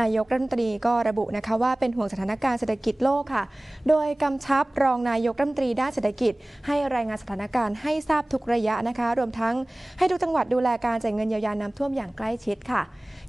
นายกรัฐมนตรีก็ระบุนะคะว่าเป็นห่วงสถานการณ์เศรษฐกิจโลกค่ะ โดยกำชับรองนายกรัฐมนตรีด้านเศรษฐกิจ ให้รายงานสถานการณ์ให้ทราบทุกระยะนะคะ รวมทั้งให้ทุกจังหวัดดูแลการจ่ายเงินเยียวยาน้ำท่วมอย่างใกล้ชิดค่ะ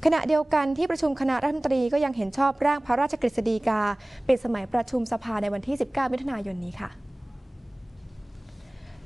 ขณะเดียวกันที่ประชุมคณะรัฐมนตรีก็ยังเห็นชอบร่างพระราชกฤษฎีกา ปิดสมัยประชุมสภาในวันที่ 19 มิถุนายนนี้ค่ะ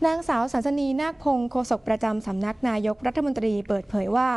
นางสาวสันสนีนาคพงศ์โฆษกประจำสำนักนายกรัฐมนตรีเปิดเผยว่า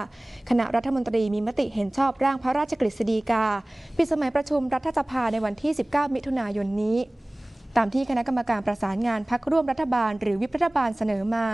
คณะรัฐมนตรีมีมติเห็นชอบร่างพระราชกฤษฎีกา ปิดสมัยประชุมรัฐสภาในวันที่ 19 มิถุนายนนี้ ตามที่คณะกรรมการประสานงานพักร่วมรัฐบาล หรือวิปรัฐบาลเสนอมา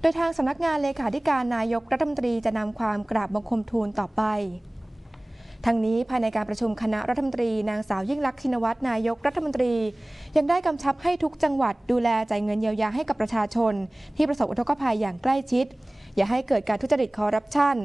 โดยทางสำนักงานเลขาธิการนายกรัฐมนตรีจะนำความกราบบังคมทูลต่อไป ทั้งนี้ภายในการประชุมคณะรัฐมนตรีนางสาวยิ่งลักษณ์ชินวัตรนายกรัฐมนตรี ยังได้กำชับให้ทุกจังหวัดดูแลจ่ายเงินเยียวยาให้กับประชาชน ที่ประสบอุทกภัยอย่างใกล้ชิด อย่าให้เกิดการทุจริตคอร์รัปชัน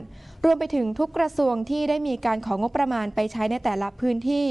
รวมไปถึงทุกกระทรวงที่ได้มีการของงบประมาณไปใช้ในแต่ละพื้นที่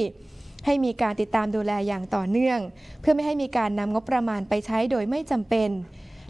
ให้มีการติดตามดูแลอย่างต่อเนื่อง เพื่อไม่ให้มีการนำงบประมาณไปใช้โดยไม่จำเป็น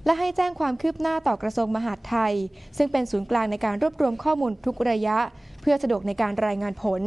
และให้แจ้งความคืบหน้าต่อกระทรวงมหาดไทย ซึ่งเป็นศูนย์กลางในการรวบรวมข้อมูลทุกระยะ เพื่อสะดวกในการรายงานผล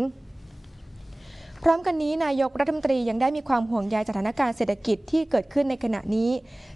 พร้อมกันนี้นายกรัฐมนตรียังได้มีความห่วงใยสถานการณ์เศรษฐกิจที่เกิดขึ้นในขณะนี้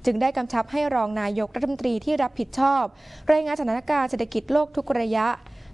จึงได้กำชับให้รองนายกรัฐมนตรีที่รับผิดชอบ รายงานสถานการณ์เศรษฐกิจโลกทุกระยะ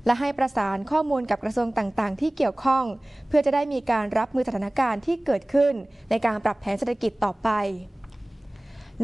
และให้ประสานข้อมูลกับกระทรวงต่างๆ ที่เกี่ยวข้อง เพื่อจะได้มีการรับมือสถานการณ์ที่เกิดขึ้น ในการปรับแผนเศรษฐกิจต่อไป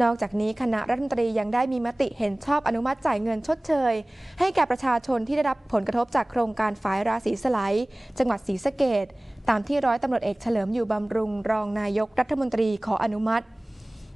นอกจากนี้คณะรัฐมนตรียังได้มีมติเห็นชอบอนุมัติจ่ายเงินชดเชย ให้แก่ประชาชนที่ได้รับผลกระทบจากโครงการฝายราศีสไลด์จังหวัดศรีสะเกดตามที่ร้อยตำรวจเอกเฉลิมอยู่บำรุงรองนายกรัฐมนตรีขออนุมัติ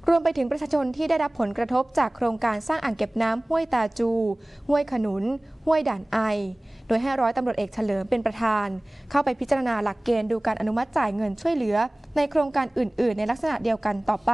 รวมไปถึงประชาชนที่ได้รับผลกระทบจากโครงการสร้างอ่างเก็บน้ำห้วยตาจู ห้วยขนุน ห้วยด่านไอ โดยให้ร้อยตำรวจเอกเฉลิมเป็นประธาน เข้าไปพิจารณาหลักเกณฑ์ดูการอนุมัติจ่ายเงินช่วยเหลือ ในโครงการอื่น ๆ ในลักษณะเดียวกันต่อไป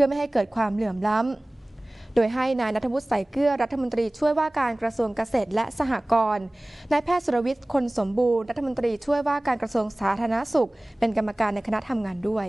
พื่อไม่ให้เกิดความเหลื่อมล้ำ โดยให้นายนัทวุฒิใส่เกลือรัฐมนตรีช่วยว่าการกระทรวงเกษตรและสหกรณ์นายแพทย์สุรวิทย์คนสมบูรณ์รัฐมนตรีช่วยว่าการกระทรวงสาธารณสุข เป็นกรรมการในคณะทำงานด้วย